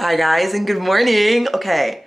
Hi guys and good morning. Okay,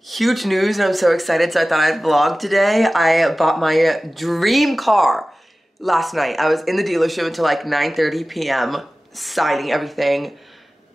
huge news and I'm so excited so I thought I'd vlog today. I bought my dream car last night. I was in the dealership until like 9.30 p.m. signing everything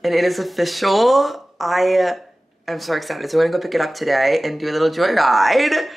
and it is official. I am so excited. So we're gonna go pick it up today and do a little joyride.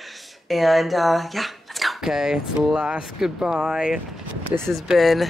And uh, yeah, let's go. Okay, it's the last goodbye. This has been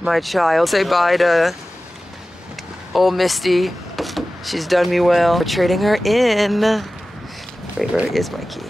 my child. Say bye to old Misty. She's done me well. We're trading her in. Wait, where is my key?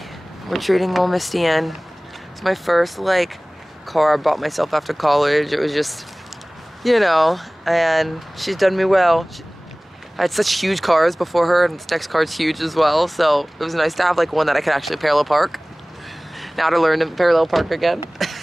We're trading old Misty in. It's my first like car I bought myself after college. It was just, you know, and she's done me well. She, I had such huge cars before her and this next car's huge as well. So it was nice to have like one that I could actually parallel park. Now to learn to parallel park again.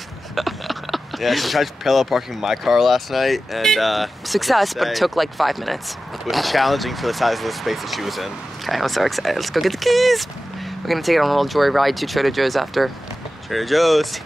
Yeah, she tried parallel parking my car last night, and uh, Success, but it took like five minutes. it was challenging for the size of the space that she was in. Okay, I'm so excited. Let's go get the keys. We're gonna take it on a little joy ride to Trader Joe's after. Trader Joe's.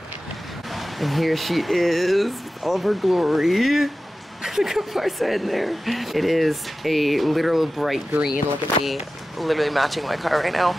And here she is, all of her glory. Look how far side in there. It is a literal bright green. Look at me, literally matching my car right now.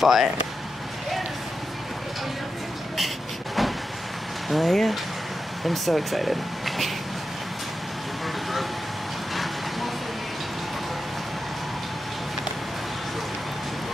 But I am so excited.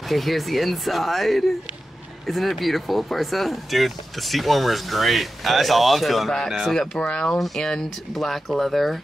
Okay, here's the inside. Isn't it beautiful, Parsa? Dude, the seat warmer is great. That's all I'm feeling right So we got brown and black leather.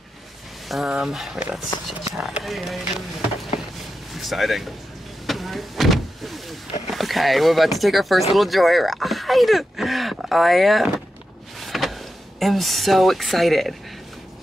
Um, wait, let's chit chat. Exciting. Okay, we're about to take our first little joyride. I uh, am so excited.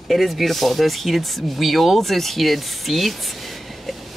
It is beautiful. There's heated wheels, there's heated seats.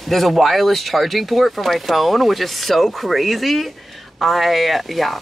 There's a wireless charging port for my phone, which is so crazy. I, yeah,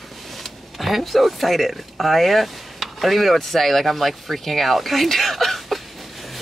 I'm so excited. I, uh, I don't even know what to say. Like, I'm like freaking out, kind of.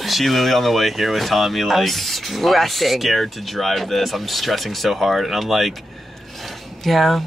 She literally on the way here telling me like, stressing. I'm scared to drive this. I'm stressing so hard, and I'm like, yeah.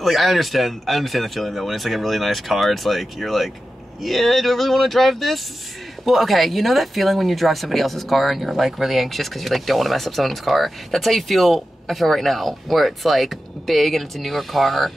like I understand. I understand the feeling though. When it's like a really nice car, it's like you're like, yeah, do I really want to drive this? Well, okay, you know that feeling when you drive somebody else's car and you're like really anxious because you like don't want to mess up someone's car. That's how you feel. I feel right now, where it's like big and it's a newer car.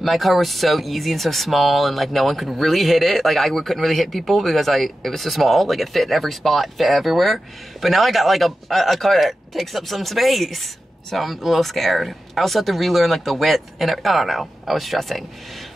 My car was so easy and so small, and like no one could really hit it. Like I couldn't really hit people because I it was so small. Like it fit in every spot, fit everywhere. But now I got like a a car that takes up some space, so I'm a little scared. I also have to relearn like the width, and I, I don't know. I was stressing,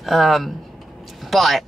um, but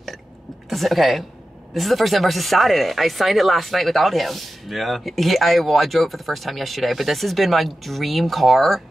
this, okay. This is the first time versus sat in it. I signed it last night without him. Yeah. He, I well, I drove it for the first time yesterday, but this has been my dream car.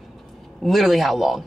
Literally, how long?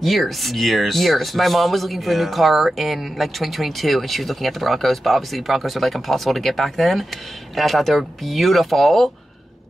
Years. Years. Years. My mom was looking for a new car in like 2022, and she was looking at the Broncos, but obviously Broncos were like impossible to get back then, and I thought they were beautiful,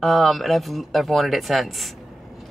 um, and I've I've wanted it since,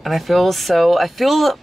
and I feel so. I feel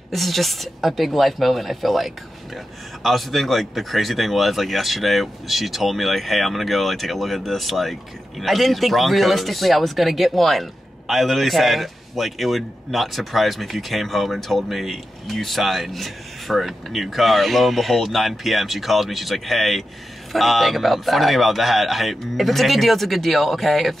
this is just a big life moment. I feel like. Yeah. I also think like the crazy thing was like yesterday she told me like, hey, I'm gonna go like take a look at this like you know. I didn't think Broncos. realistically I was gonna get one. I literally Okay. said like it would not surprise me if you came home and told me you signed for a new car. Lo and behold, 9 p.m. She calls me. She's like, "Hey, Funny thing um, about that. funny thing about that, I If it's a good deal, it's a good deal. Okay. If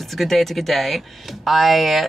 it's a good day, it's a good day. I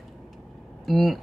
n-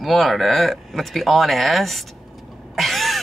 wanted it. Let's be honest.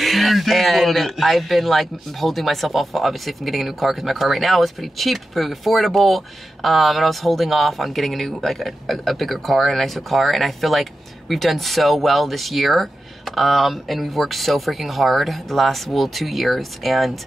and I've been like holding myself off, obviously, from getting a new car because my car right now is pretty cheap, pretty affordable. Um, and I was holding off on getting a new, like a, a, a bigger car, a nicer car. And I feel like we've done so well this year. Um, and we've worked so freaking hard the last, well, two years. And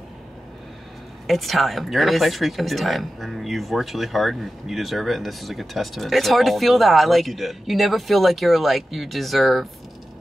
it's time. You're in It a was- place where you can it was do time. it, and you've worked really hard, and you deserve it. And this is like a testament. It's to hard to feel that. Like you did. you never feel like you're like you deserve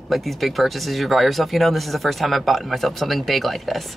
like these big purchases you buy yourself, you know? And this is the first time I've bought myself something big like this.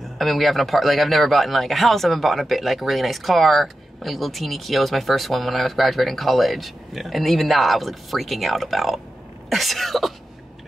Yeah. I mean, we have an apart like I've never bought in like a house, I haven't bought a bit like a really nice car. My little teeny Kia was my first one when I was graduating college. Yeah. And even that I was like freaking out about. so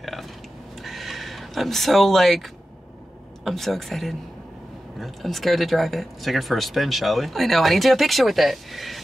Yeah. I'm so like I'm so excited. Yeah. I'm scared to drive it. Let's take it for a spin, shall we? I know. I need to take a picture with it.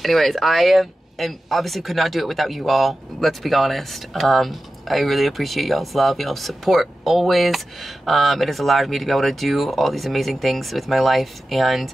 Anyways, I uh, and obviously could not do it without you all. Let's be honest. Um, I really appreciate y'all's love, y'all's support always. Um, it has allowed me to be able to do all these amazing things with my life, and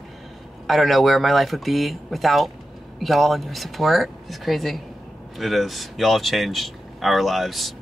I don't know where my life would be without y'all and your support. It's crazy. It is. Y'all have changed our lives.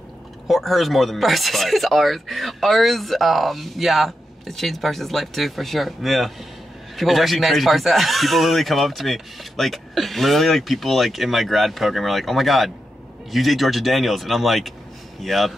Her- Hers more than me. Is ours. Ours, um, yeah. It's changed Parsa's life too, for sure. Yeah. People It's actually crazy. Parsa. People literally come up to me, like, literally, like, people, like, in my grad program are like, oh my god, you date Georgia Daniels. And I'm like, yep,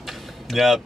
yep.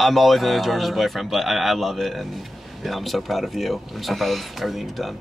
I'm always into Georgia's Uh. boyfriend, but I, I love it, and yeah, I'm so proud of you. I'm so proud of everything you've done.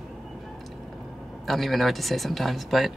I don't even know what to say sometimes, but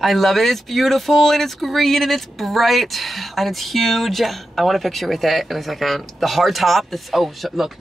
I love it. It's beautiful and it's green and it's bright and it's huge. I want a picture with it in a second. The hard top. This oh look,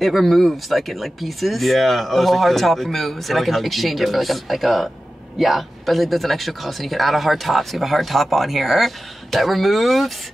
it removes like in like pieces. Yeah, oh, the whole like hard the- top like- removes, and I like how can exchange it for like a like a yeah. But like there's an extra cost, and you can add a hard top. So you have a hard top on here that removes.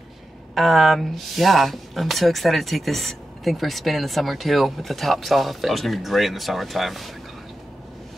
Um, yeah, I'm so excited to take this thing for a spin in the summer too, with the tops off. That and- was gonna be great in the summertime.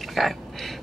Okay,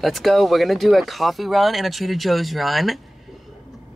let's go. We're gonna do a coffee run and a Trader Joe's run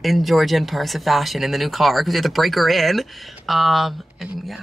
in Georgia and Parsa fashion in the new car because we have to break her in. Um, and yeah,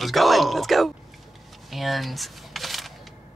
Let's going. Let's go. And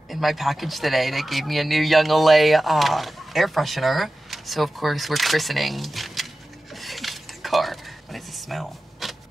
in my package today, they gave me a new Young LA uh, air freshener. So of course we're christening the car. What does it smell?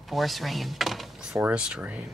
Forest rain. Forest rain.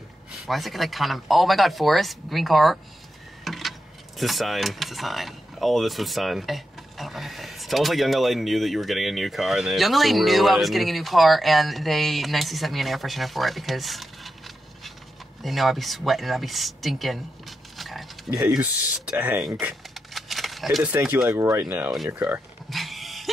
Why is it like kind of? Oh my God, forest green car. It's a sign. It's a sign. All of this was sign. Eh, I don't know it's. It's almost like Young LA knew that you were getting a new car, and they Young LA knew I was getting a new car, and they nicely sent me an air freshener for it because they know I'd be sweating I'd be stinking. Okay. Yeah, you stank. Hit the stank you like right now in your car.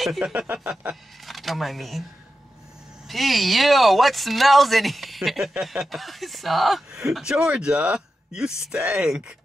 Don't mind me. P, you, what smells in here? Saw? Georgia, you stank.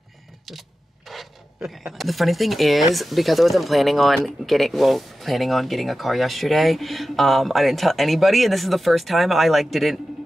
Okay, The funny thing is, because I wasn't planning on getting, well, planning on getting a car yesterday, um, I didn't tell anybody, and this is the first time I like didn't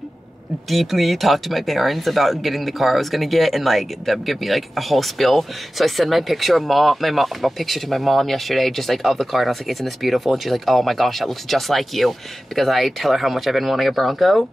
deeply talk to my parents about getting the car I was gonna get, and like them give me like a whole spill. So I sent my picture of mom, my mom, a picture to my mom yesterday, just like of the car, and I was like, "Isn't this beautiful?" And she's like, "Oh my gosh, that looks just like you," because I tell her how much I've been wanting a Bronco,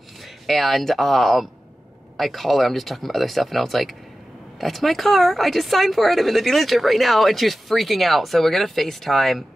and um, I call her. I'm just talking about other stuff, and I was like that's my car. I just signed for it. I'm in the dealership right now. And she was freaking out. So we're gonna FaceTime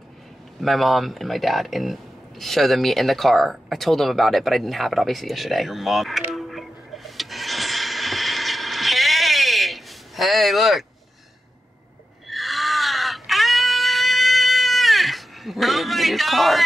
my mom and my dad and show them me in the car. I told them about it, but I didn't have it obviously yesterday. Your mom. Hey! Hey, look. Ah! We're oh in the new god! car.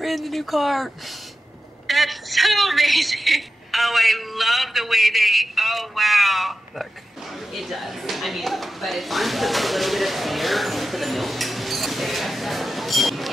We're in the new car. That's so amazing. Oh, I love the way they. Oh wow. Look. It does. I mean, but it's just a little bit of air into the milk.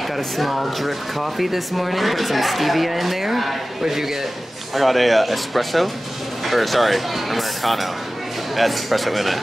Got a small drip coffee this morning. Put some stevia in there. What'd you get? I got a uh, espresso, or sorry, americano. Has espresso in it.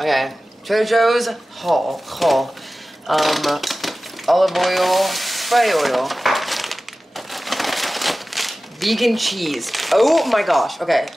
Okay. Trader Joe's haul. Haul. Um, olive oil, spray oil, vegan cheese. Oh my gosh. Okay.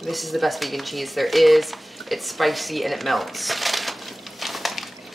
This is the best vegan cheese there is. It's spicy and it melts.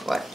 What?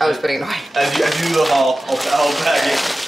I was putting it away. As you, as you do the haul, I'll, I'll bag it.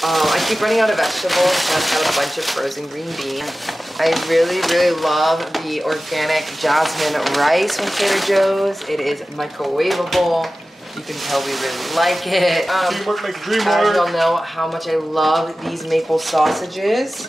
Um, I keep running out of vegetables, so I've got a bunch of frozen green beans. I really, really love the organic jasmine rice from Trader Joe's. It is microwavable. You can tell we really like it. Um, Teamwork makes dream as y'all know how much I love these maple sausages.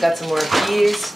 Got some more of these.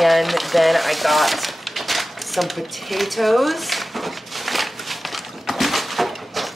And then I got some potatoes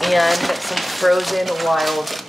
and some frozen wild.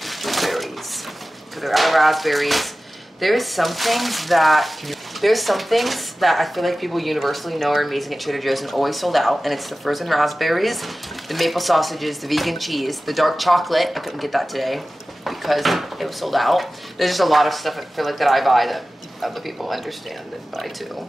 Raspberries. There's some things that there's some things that I feel like people universally know are amazing at Trader Joe's and always sold out, and it's the frozen raspberries, the maple sausages, the vegan cheese, the dark chocolate. I couldn't get that today because it was sold out. There's just a lot of stuff I feel like that I buy that other people understand and buy too.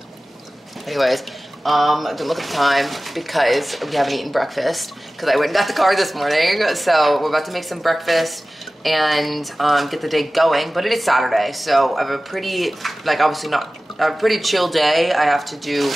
Anyways, um, I didn't look at the time because we haven't eaten breakfast because I went and got the car this morning. So we're about to make some breakfast and um, get the day going. But it is Saturday, so I have a pretty, like obviously not, a pretty chill day. I have to do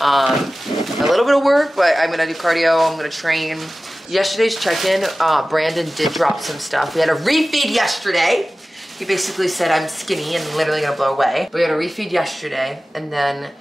um, a little bit of work, but I'm gonna do cardio, I'm gonna train. Yesterday's check-in, uh, Brandon did drop some stuff. We had a refeed yesterday. He basically said I'm skinny and literally gonna blow away. We had a refeed yesterday, and then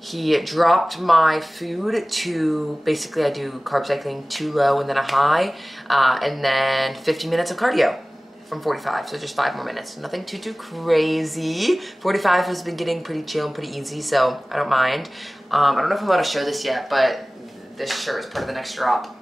he dropped my food to basically I do carb cycling too low and then a high, uh, and then 50 minutes of cardio from 45. So just five more minutes. Nothing too too crazy. 45 has been getting pretty chill and pretty easy, so I don't mind. Um, I don't know if I'm allowed to show this yet, but this shirt is part of the next drop.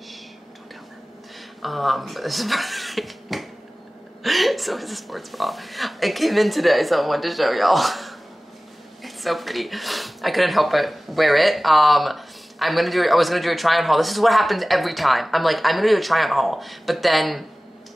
Shh, don't tell them. Um, this is part so it's a sports bra. It came in today, so I wanted to show y'all. it's so pretty. I couldn't help but wear it. Um, I'm gonna do. I was gonna do a try on haul. This is what happens every time. I'm like, I'm gonna do a try on haul, but then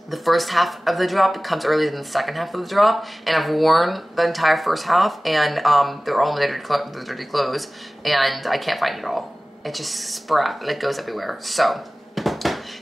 the first half of the drop comes earlier than the second half of the drop, and I've worn the entire first half, and um, they're all in the dirty, clothes, and I can't find it all. It just spread, like goes everywhere. So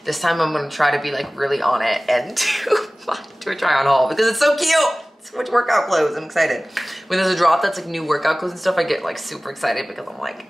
this time I'm gonna try to be like really on it and do, do a try on haul because it's so cute. So much workout clothes. I'm excited. When there's a drop that's like new workout clothes and stuff, I get like super excited because I'm like,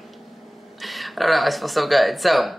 I don't know, I feel so good. So,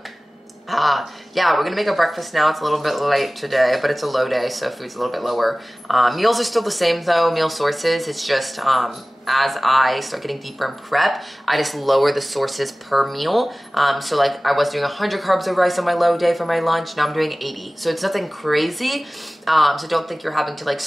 uh, yeah, we're gonna make a breakfast now. It's a little bit late today, but it's a low day, so food's a little bit lower. Uh, meals are still the same though, meal sources. It's just um, as I start getting deeper in prep, I just lower the sources per meal. Um, so like I was doing 100 carbs of rice on my low day for my lunch, now I'm doing 80. So it's nothing crazy. Um, so don't think you're having to like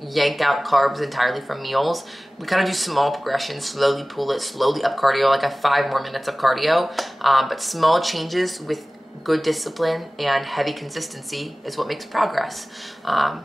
yank out carbs entirely from meals. We kind of do small progressions, slowly pull it, slowly up cardio, like I have five more minutes of cardio. Um, but small changes with good discipline and heavy consistency is what makes progress. Um,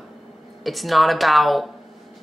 it's not about,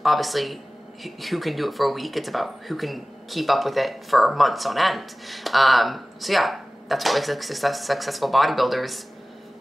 obviously, who can do it for a week. It's about who can keep up with it for months on end. Um, so yeah, that's what makes a success, successful bodybuilders.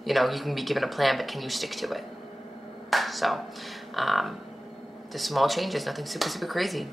You know, you can be given a plan, but can you stick to it? So, um, just small changes, nothing super, super crazy.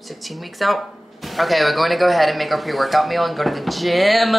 16 weeks out. Okay, we're going to go ahead and make our pre-workout meal and go to the gym.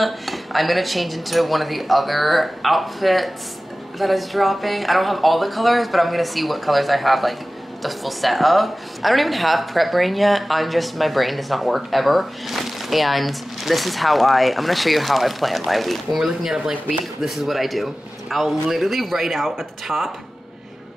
I'm gonna change into one of the other outfits that is dropping. I don't have all the colors, but I'm gonna see what colors I have like the full set of. I don't even have prep brain yet. I'm just, my brain does not work ever. And this is how I, I'm gonna show you how I plan my week. When we're looking at a blank week, this is what I do. I'll literally write out at the top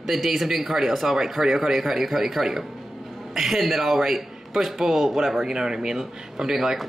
the days I'm doing cardio. So I'll write cardio, cardio, cardio, cardio, cardio. And then I'll write push, pull, whatever, you know what I mean? If I'm doing like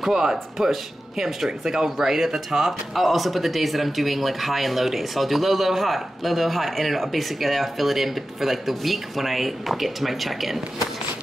quads, push, hamstrings. Like I'll write at the top. I'll also put the days that I'm doing like high and low days. So I'll do low, low, high, low, low, high. And it'll, basically I'll fill it in for like the week when I get to my check-in.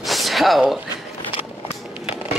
So,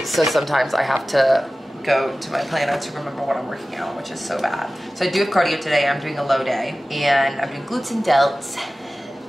so sometimes I have to go to my planner to remember what I'm working out, which is so bad. So I do have cardio today. I'm doing a low day and I'm doing glutes and delts.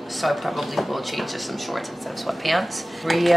So I probably will change to some shorts instead of sweatpants. Free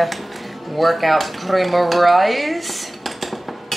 workout cream of rice.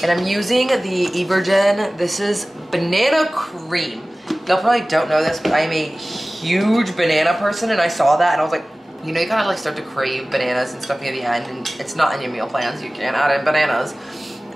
And I'm using the Evergen. This is banana cream. Y'all probably don't know this, but I am a huge banana person and I saw that and I was like, you know, you kind of like start to crave bananas and stuff near the end and it's not in your meal plans. You can't add in bananas.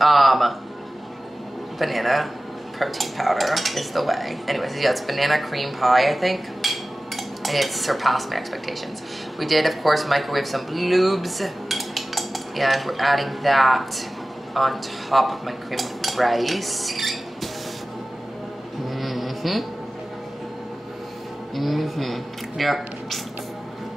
Um, banana protein powder is the way. Anyways, yeah, it's banana cream pie, I think. And it's surpassed my expectations. We did, of course, microwave some bloobs. And we're adding that on top of my cream rice. Mm-hmm. Mm-hmm. Yeah.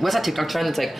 What's that TikTok trend? It's like...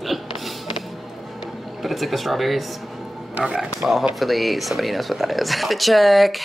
but it's like the strawberries. Okay. Well, hopefully somebody knows what that is. Outfit check.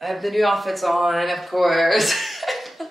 I have the new outfits on, of course.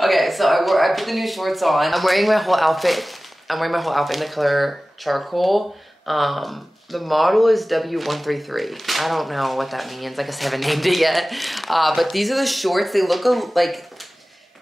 okay, so I wore I put the new shorts on. I'm wearing my whole outfit. I'm wearing my whole outfit in the color charcoal. Um, the model is W133. I don't know what that means. I guess I haven't named it yet. Uh, but these are the shorts. They look a, like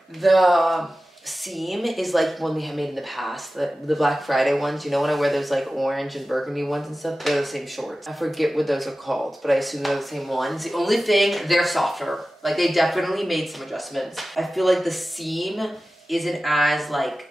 the seam is like one we have made in the past, the, the Black Friday ones. You know when I wear those like orange and burgundy ones and stuff? They're the same shorts. I forget what those are called, but I assume they're the same ones. The only thing, they're softer. Like they definitely made some adjustments. I feel like the seam isn't as like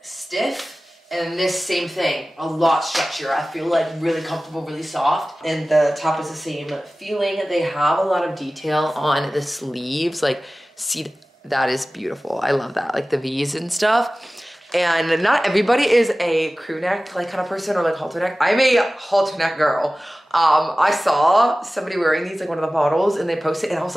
stiff. And this same thing, a lot stretchier. I feel like really comfortable, really soft. And the top is the same feeling. They have a lot of detail on the sleeves. Like, see, that is beautiful. I love that, like the V's and stuff. And not everybody is a crew neck like kind of person or like halter neck. I'm a halter neck girl. Um, I saw somebody wearing these like one of the models and they posted and I was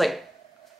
like,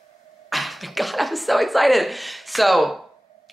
oh my God, I'm so excited. So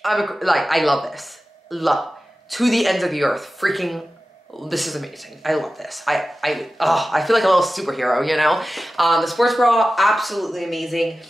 I'm a, like, I love this. love to the ends of the earth. Freaking, this is amazing. I love this. I I oh, I feel like a little superhero, you know. Um, the sports bra, absolutely amazing.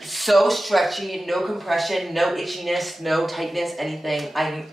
So stretchy, no compression, no itchiness, no tightness, anything. I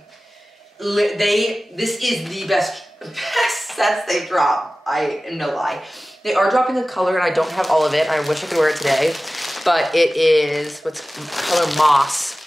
they this is the best best sets they drop. I no lie. They are dropping a color and I don't have all of it. I wish I could wear it today, but it is what's color moss.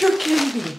You're kidding me.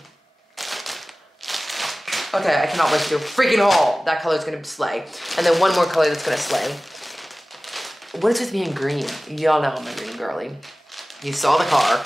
Okay, I cannot wait to do a freaking haul. That color is gonna slay. And then one more color that's gonna slay. What is with me in green? Y'all know I'm a green girly. You saw the car.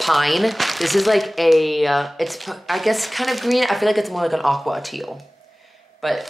Pine. This is like a, uh, it's, I guess, kind of green. I feel like it's more like an aqua teal. But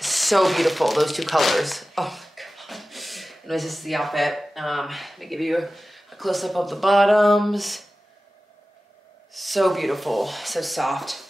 so beautiful, those two colors. Oh my God. Anyways, this is the outfit. Um, let me give you a, a close up of the bottoms. So beautiful, so soft.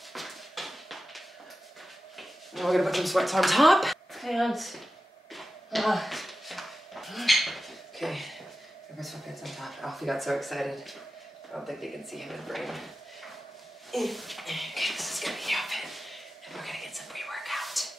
Now we're gonna put some sweats on top. Pants. Ah. Okay, I'm gonna put sweatpants on top. Alfie got so excited. I don't think they can see him in frame. Okay, this is gonna be the outfit. And we're gonna get some pre-workout.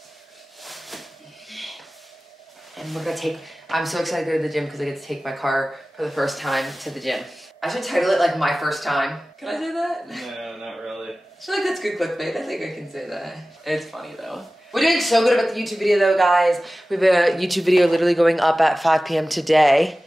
And we're gonna take, I'm so excited to go to the gym because I get to take my car for the first time to the gym. I should title it like my first time. Can I say that? No, not really. I feel like that's good clickbait. I think I can say that. It's funny though. We're doing so good about the YouTube video though, guys. We have a YouTube video literally going up at 5 p.m. today.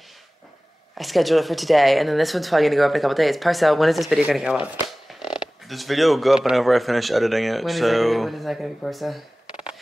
I scheduled it for today, and then this one's probably gonna go up in a couple days. Parsa, when is this video gonna go up? This video will go up whenever I finish editing it, When is, that, so gonna, when is that gonna be, Parsa?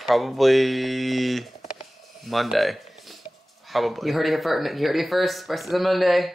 probably Monday. Probably. You heard it here first. You heard it here first. First is on Monday.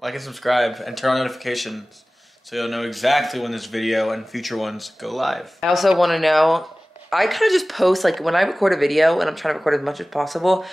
Like and subscribe and turn on notifications so you'll know exactly when this video and future ones go live. I also want to know. I kind of just post like when I record a video, and I'm trying to record as much as possible.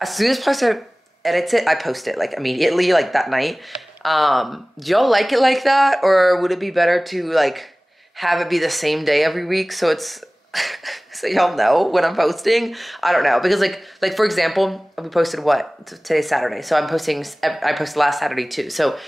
As soon as Parsa edits it, I post it like immediately, like that night. Um, do y'all like it like that, or would it be better to like have it be the same day every week so it's so y'all know when I'm posting? I don't know because like like for example, we posted what today's Saturday, so I'm posting. I posted last Saturday too. So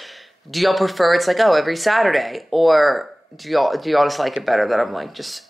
do y'all prefer it's like oh every Saturday, or do y'all do y'all just like it better that I'm like just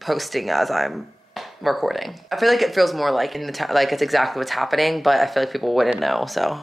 posting as I'm recording. I feel like it feels more like in the like it's exactly what's happening, but I feel like people wouldn't know. So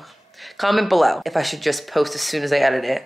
comment below if I should just post as soon as I edit it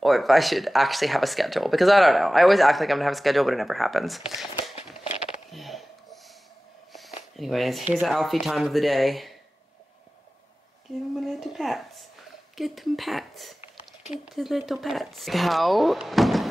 or if I should actually have a schedule because I don't know. I always act like I'm gonna have a schedule, but it never happens. Anyways, here's the Alfie time of the day. Give him a little pats. Get them pats. Get the little pats. How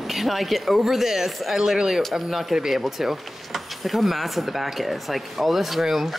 can I get over this? I literally, I'm not gonna be able to. Look how massive the back is. Like all this room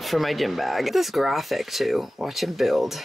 for my gym bag. This graphic too. Watch him build.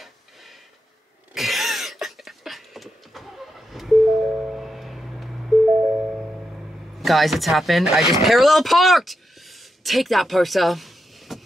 Guys, it's happened. I just parallel parked. Take that parsa.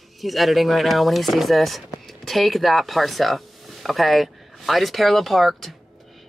He's editing right now when he sees this. Take that parsa. Okay? I just parallel parked.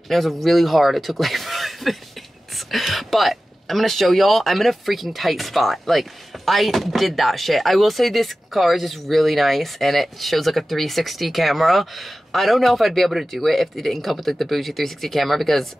And it was really hard. It took like five minutes. But I'm gonna show y'all. I'm in a freaking tight spot. Like, I did that shit. I will say this car is just really nice and it shows like a 360 camera. I don't know if I'd be able to do it if it didn't come with like the bougie 360 camera because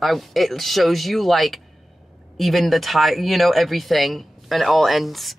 I it shows you like even the tire, you know, everything and it all ends.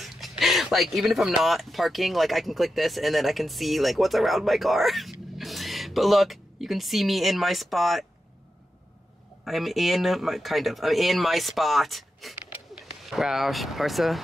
like even if I'm not parking, like I can click this and then I can see like what's around my car. but look, you can see me in my spot. I'm in my kind of. I'm in my spot. Wow, Parsa.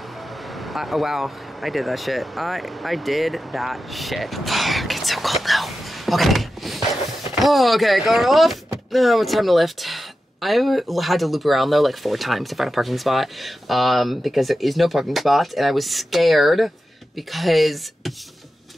I, oh, wow, I did that shit. I I did that shit. Fuck, it's so cold now. Okay. Oh, okay, car off. Now it's time to lift. I had to loop around though like four times to find a parking spot um, because there is no parking spots and I was scared because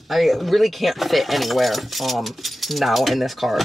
I really can't fit anywhere um, now in this car.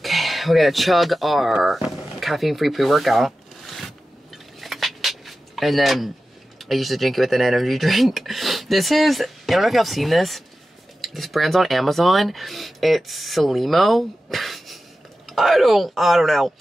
Okay, we're gonna chug our caffeine-free pre-workout. And then I used to drink it with an energy drink. This is, I don't know if y'all have seen this. This brand's on Amazon. It's Salimo. I don't, I don't know.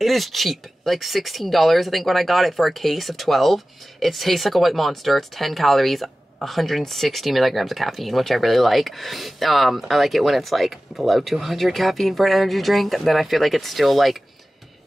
It is cheap, like $16 I think when I got it for a case of 12. It tastes like a white monster. It's 10 calories. 160 milligrams of caffeine, which I really like. Um, I like it when it's like below 200 caffeine for an energy drink. Then I feel like it's still like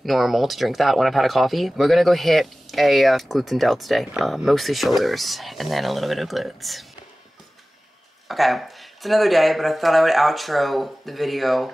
normal to drink that when I've had a coffee. We're gonna go hit a uh, glutes and delts day, um, mostly shoulders, and then a little bit of glutes. Okay, it's another day, but I thought I would outro the video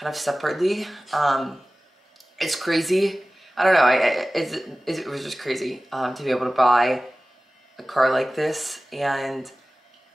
kind of separately. Um, it's crazy. I don't know. I, I it's, it was just crazy um, to be able to buy a car like this, and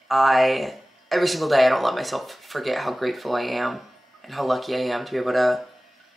I every single day I don't let myself forget how grateful I am and how lucky I am to be able to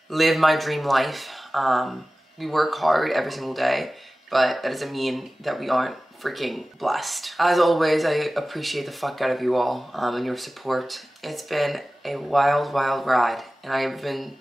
live my dream life. Um, we work hard every single day, but that doesn't mean that we aren't freaking blessed. As always, I appreciate the fuck out of you all um, and your support. It's been a wild, wild ride, and I have been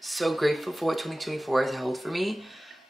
so grateful for what 2024 has held for me,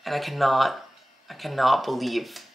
and I cannot, I cannot believe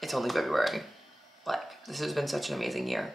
it's only February. Like, this has been such an amazing year.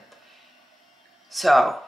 So,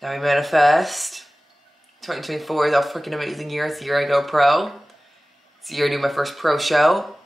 now we manifest. 2024 is a freaking amazing year. It's the year I go pro. It's the year I do my first pro show.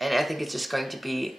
And I think it's just going to be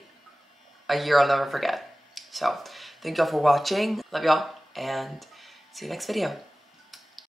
a year I'll never forget. So, thank y'all for watching. Love y'all. And see you next video.